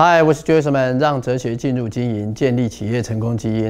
嗨，我是 Joyceman，让哲学进入经营，建立企业成功基因。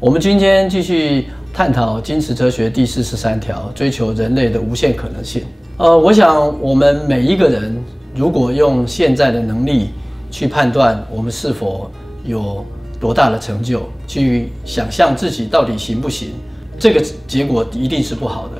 我们今天继续探讨金石哲学第四十三条：追求人类的无限可能性。呃，我想我们每一个人，如果用现在的能力去判断我们是否有多大的成就，去想象自己到底行不行，这个结果一定是不好的。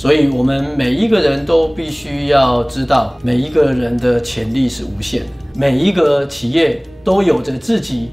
所以，我们每一个人都必须要知道，每一个人的潜力是无限的，每一个企业都有着自己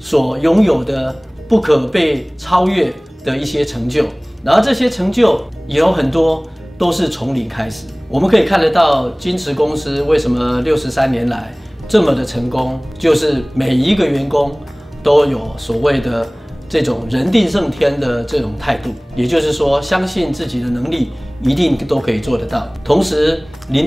所拥有的不可被超越的一些成就，然后这些成就也有很多。都是从零开始，我们可以看得到金池公司为什么六十三年来这么的成功，就是每一个员工都有所谓的这种人定胜天的这种态度，也就是说，相信自己的能力一定都可以做得到。同时，领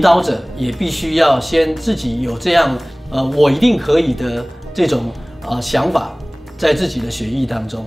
导者也必须要先自己有这样呃我一定可以的这种呃想法，在自己的血液当中。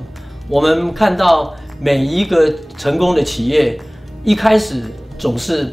我们看到每一个成功的企业。一开始总是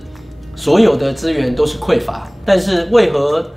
所有的资源都是匮乏，但是为何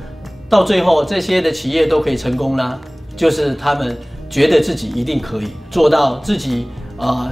到最后这些的企业都可以成功呢？就是他们觉得自己一定可以做到自己呃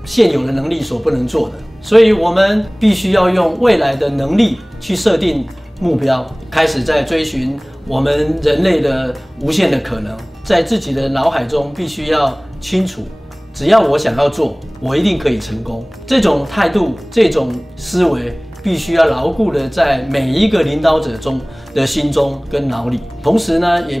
现有的能力所不能做的，所以我们必须要用未来的能力去设定目标，开始在追寻我们人类的无限的可能，在自己的脑海中必须要清楚。只要我想要做，我一定可以成功。这种态度、这种思维，必须要牢固的在每一个领导者中的心中跟脑里。同时呢，也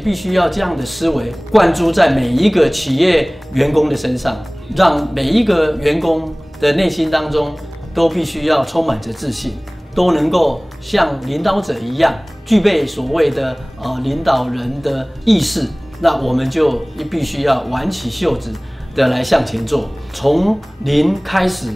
必须要这样的思维灌注在每一个企业员工的身上，让每一个员工的内心当中都必须要充满着自信，都能够像领导者一样具备所谓的呃领导人的意识。那我们就必须要挽起袖子。的来向前做，从零开始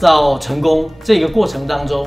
到成功这个过程当中，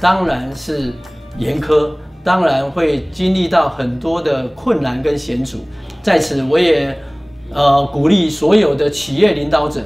当然是严苛，当然会经历到很多的困难跟险阻。在此，我也呃鼓励所有的企业领导者，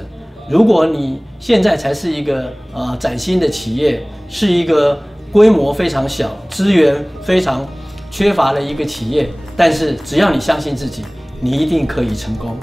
如果你现在才是一个呃崭新的企业，是一个规模非常小、资源非常缺乏的一个企业，但是只要你相信自己，你一定可以成功。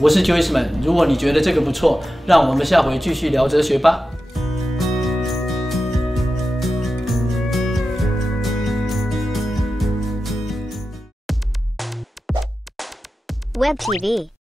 我是 Joyceman，如果你觉得这个不错，让我们下回继续聊哲学吧。Web TV。